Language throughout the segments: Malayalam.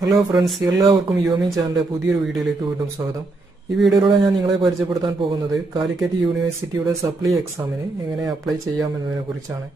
ഹലോ ഫ്രണ്ട്സ് എല്ലാവർക്കും യുവമി ചാനലിന്റെ പുതിയൊരു വീഡിയോയിലേക്ക് വീണ്ടും സ്വാഗതം. ഈ വീഡിയോയിലൂടെ ഞാൻ നിങ്ങളെ പരിചയപ്പെടുത്താൻ പോകുന്നത് കാലിക്കറ്റ് യൂണിവേഴ്സിറ്റിയുടെ സപ്ലി എക്സാമിന് എങ്ങനെ അപ്ലൈ ചെയ്യാമെന്നതിനെ കുറിച്ചാണ്.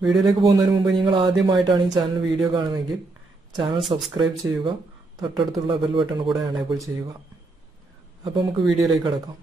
വീഡിയോയിലേക്ക് പോകുന്നതിന് മുമ്പ് നിങ്ങൾ ആദ്യമായിട്ടാണ് ഈ ചാനൽ വീഡിയോ കാണുന്നതെങ്കിൽ ചാനൽ സബ്സ്ക്രൈബ് ചെയ്യുക തൊട്ടടുത്തുള്ള ബെൽ ബട്ടൺ കൂടെ എനേബിൾ ചെയ്യുക. അപ്പോൾ നമുക്ക് വീഡിയോയിലേക്ക് കടക്കാം.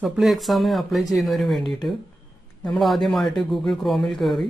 സപ്ലൈ എക്സാമിന് അപ്ലൈ ചെയ്യുന്നതിന് വേണ്ടിയിട്ട് നമ്മൾ ആദ്യമായിട്ട് ഗൂഗിൾ ക്രോമിൽ കയറി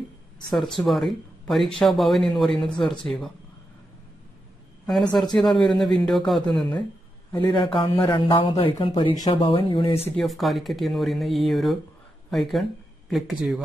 സെർച്ച് ബാറിൽ പരീക്ഷാ ഭവൻ എന്ന് പറയുന്നത് സെർച്ച് ചെയ്യുക. അങ്ങനെ സെർച്ച് ചെയ്താൽ വരുന്ന വിൻഡോക്കകത്ത് നിന്ന് അതിൽ കാണുന്ന രണ്ടാമത്തെ ഐക്കൺ പരീക്ഷാ ഭവൻ യൂണിവേഴ്സിറ്റി ഓഫ് കാലിക്കറ്റ് എന്ന് പറയുന്ന ഈ ഒരു ഐക്കൺ ക്ലിക്ക് ചെയ്യുക.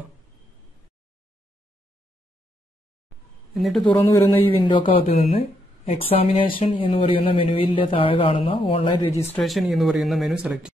എന്നിട്ട് തുറന്നു വരുന്ന ഈ വിൻഡോക്കകത്ത് നിന്ന് എക്സാമിനേഷൻ എന്ന് പറയുന്ന മെനുവിലെ താഴെ കാണുന്ന ഓൺലൈൻ രജിസ്ട്രേഷൻ എന്ന് പറയുന്ന മെനു സെലക്ട്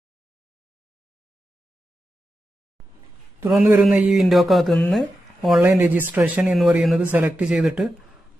തുറന്നു വരുന്ന ഈ വിൻഡോക്കകത്ത് നിന്ന് ഓൺലൈൻ രജിസ്ട്രേഷൻ എന്ന് പറയുന്നത് സെലക്ട് ചെയ്തിട്ട്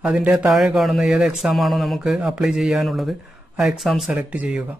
അതിന്റെ താഴെ കാണുന്ന ഏത് എക്സാം ആണോ നമുക്ക് അപ്ലൈ ചെയ്യാനുള്ളത് ആ എക്സാം സെലക്ട് ചെയ്യുക.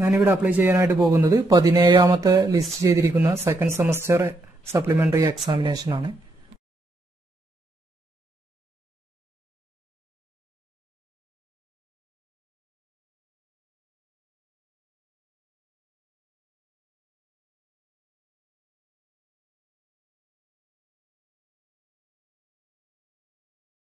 ഞാനിവിടെ അപ്ലൈ ചെയ്യാനായിട്ട് പോകുന്നത് പതിനേഴാമത്തെ ലിസ്റ്റ് ചെയ്തിരിക്കുന്ന സെക്കൻഡ് സെമസ്റ്റർ സപ്ലിമെന്ററി എക്സാമിനേഷൻ ആണ്.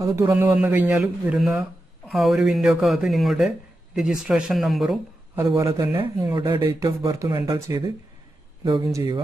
അത് തുറന്നു വന്നു കഴിഞ്ഞാൽ വരുന്ന ആ ഒരു വിൻഡോക്കകത്ത് നിങ്ങളുടെ രജിസ്ട്രേഷൻ നമ്പറും അതുപോലെ തന്നെ നിങ്ങളുടെ ഡേറ്റ് ഓഫ് ബർത്തും എന്റർ ചെയ്ത് ലോഗിൻ ചെയ്യുക.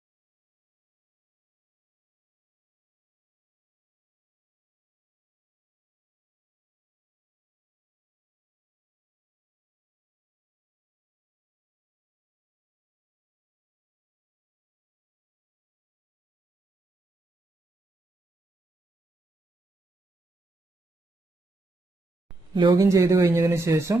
ലോഗിൻ ചെയ്ത് കഴിഞ്ഞതിന് ശേഷം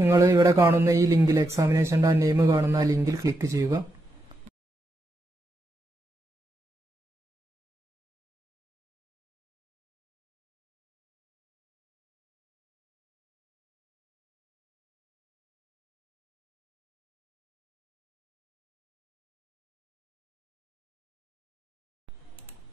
നിങ്ങൾ ഇവിടെ കാണുന്ന ഈ ലിങ്കിൽ എക്സാമിനേഷന്റെ ആ നെയിം കാണുന്ന ആ ലിങ്കിൽ ക്ലിക്ക് ചെയ്യുക.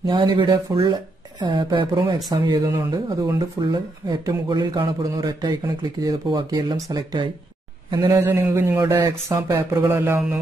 ഞാനിവിടെ ഫുൾ പേപ്പറും എക്സാം ചെയ്തതുകൊണ്ട് അതുകൊണ്ട് ഫുള്ള് ഏറ്റവും മുകളിൽ കാണപ്പെടുന്ന ഒരു ഒറ്റ ഐക്കൺ ക്ലിക്ക് ചെയ്തപ്പോൾ ബാക്കിയെല്ലാം സെലക്ട് ആയി. എന്തിനാ വെച്ചാൽ നിങ്ങൾക്ക് നിങ്ങളുടെ എക്സാം പേപ്പറുകളെല്ലാം ഒന്ന്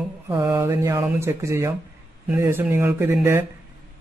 തന്നെയാണെന്ന് ചെക്ക് ചെയ്യാം. എന്നതിന് ശേഷം നിങ്ങൾക്ക് ഇതിന്റെ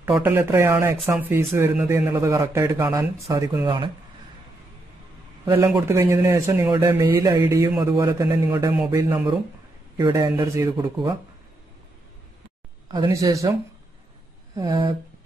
ടോട്ടൽ എത്രയാണ് എക്സാം ഫീസ് വരുന്നത് എന്നുള്ളത് കറക്റ്റായിട്ട് കാണാൻ സാധിക്കുന്നതാണ്. അതെല്ലാം കൊടുത്തു കഴിഞ്ഞതിന് ശേഷം നിങ്ങളുടെ മെയിൽ ഐ ഡിയും അതുപോലെ തന്നെ നിങ്ങളുടെ മൊബൈൽ നമ്പറും ഇവിടെ എന്റർ ചെയ്ത് കൊടുക്കുക. അതിനുശേഷം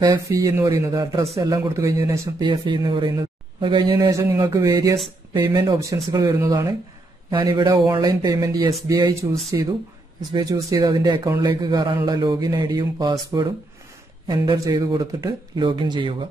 പേ ഫീ എന്ന് പറയുന്നത് അഡ്രസ് എല്ലാം കൊടുത്തു കഴിഞ്ഞതിന് ശേഷം പേ ഫീ എന്ന് പറയുന്നത്. അത് കഴിഞ്ഞതിന് ശേഷം നിങ്ങൾക്ക് വേരിയസ് പേയ്മെന്റ് ഓപ്ഷൻസുകൾ വരുന്നതാണ്. ഞാനിവിടെ online payment S B I choose ചെയ്തു. എസ് ബി ഐ ചൂസ് ചെയ്ത് അതിന്റെ അക്കൗണ്ടിലേക്ക് കയറാനുള്ള ലോഗിൻ ഐ ഡിയും പാസ്വേഡും എന്റർ ചെയ്ത് കൊടുത്തിട്ട് ലോഗിൻ ചെയ്യുക.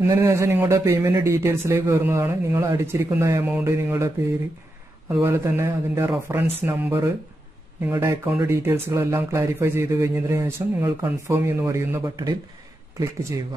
എന്നതിന് ശേഷം നിങ്ങളുടെ പേയ്മെന്റ് ഡീറ്റെയിൽസിലേക്ക് കയറുന്നതാണ്. നിങ്ങൾ അടിച്ചിരിക്കുന്ന എമൗണ്ട് നിങ്ങളുടെ പേര് അതുപോലെ തന്നെ അതിന്റെ റഫറൻസ് നമ്പർ നിങ്ങളുടെ അക്കൗണ്ട് ഡീറ്റെയിൽസുകളെല്ലാം ക്ലാരിഫൈ ചെയ്ത് കഴിഞ്ഞതിന് ശേഷം നിങ്ങൾ കൺഫേം എന്ന് പറയുന്ന ബട്ടണിൽ ക്ലിക്ക് ചെയ്യുക.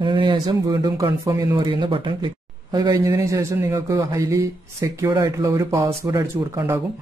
അതിനു ശേഷം വീണ്ടും കൺഫേം എന്ന് പറയുന്ന ബട്ടൺ ക്ലിക്ക് അത് കഴിഞ്ഞതിന് ശേഷം നിങ്ങൾക്ക് ഹൈലി സെക്യൂർഡ് ആയിട്ടുള്ള ഒരു പാസ്വേഡ് അടിച്ചു കൊടുക്കാണ്ടാകും.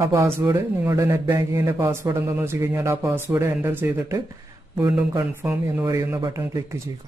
ആ പാസ്വേഡ് നിങ്ങളുടെ നെറ്റ് ബാങ്കിങ്ങിന്റെ പാസ്വേഡ് എന്താണെന്ന് വെച്ച് കഴിഞ്ഞാൽ ആ പാസ്വേഡ് എന്റർ ചെയ്തിട്ട് വീണ്ടും കൺഫേം എന്ന് പറയുന്ന ബട്ടൺ ക്ലിക്ക് ചെയ്യുക.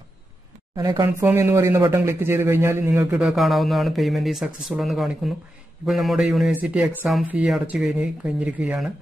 അങ്ങനെ കൺഫേം എന്ന് പറയുന്ന ബട്ടൺ ക്ലിക്ക് ചെയ്ത് കഴിഞ്ഞാൽ നിങ്ങൾക്ക് ഇവിടെ കാണാവുന്നതാണ് പേയ്മെന്റ് സക്സസ്ഫുൾ എന്ന് കാണിക്കുന്നു. ഇപ്പോൾ നമ്മുടെ യൂണിവേഴ്സിറ്റി എക്സാം ഫീ അടച്ചു കഴിഞ്ഞ് കഴിഞ്ഞിരിക്കുകയാണ്.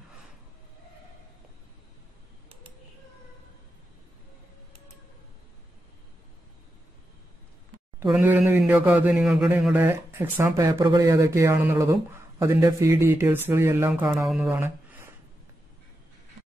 തുടർന്ന് വരുന്ന വിൻഡോക്കകത്ത് നിങ്ങൾക്ക് നിങ്ങളുടെ എക്സാം പേപ്പറുകൾ ഏതൊക്കെയാണെന്നുള്ളതും അതിന്റെ ഫീ ഡീറ്റെയിൽസുകൾ എല്ലാം കാണാവുന്നതാണ്.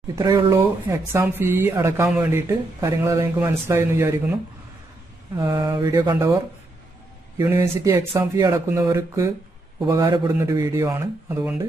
ഇത്രയുള്ളൂ എക്സാം ഫീ അടക്കാൻ വേണ്ടിയിട്ട് കാര്യങ്ങളെല്ലാം നിങ്ങൾക്ക് മനസ്സിലായെന്ന് വിചാരിക്കുന്നു. വീഡിയോ കണ്ടവർ യൂണിവേഴ്സിറ്റി എക്സാം ഫീ അടക്കുന്നവർക്ക് ഉപകാരപ്പെടുന്ന ഒരു വീഡിയോ ആണ്. അതുകൊണ്ട്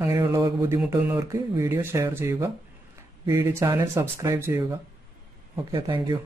അങ്ങനെയുള്ളവർക്ക് ബുദ്ധിമുട്ടുന്നവർക്ക് വീഡിയോ ഷെയർ ചെയ്യുക. വീഡിയോ ചാനൽ സബ്സ്ക്രൈബ് ചെയ്യുക. Okay thank you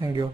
thank you